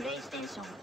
プレイステーション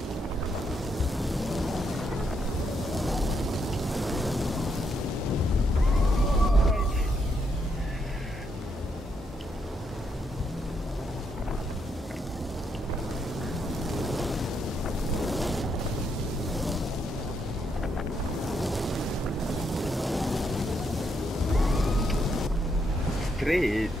great.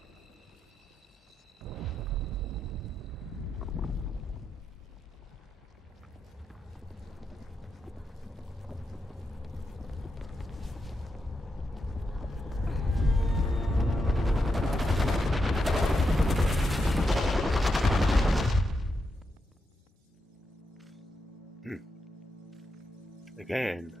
Again.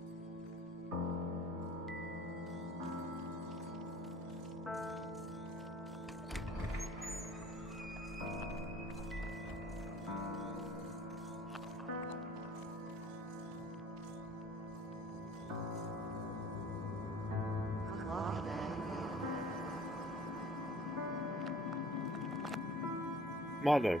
Mother,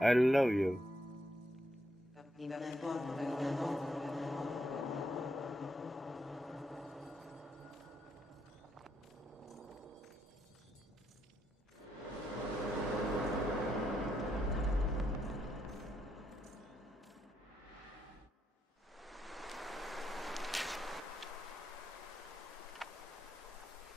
I love you.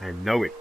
I know it.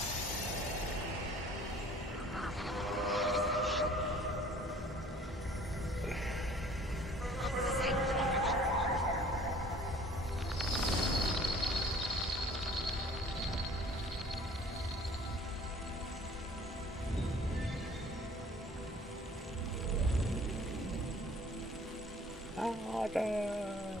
Ten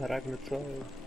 Ragnar Troll.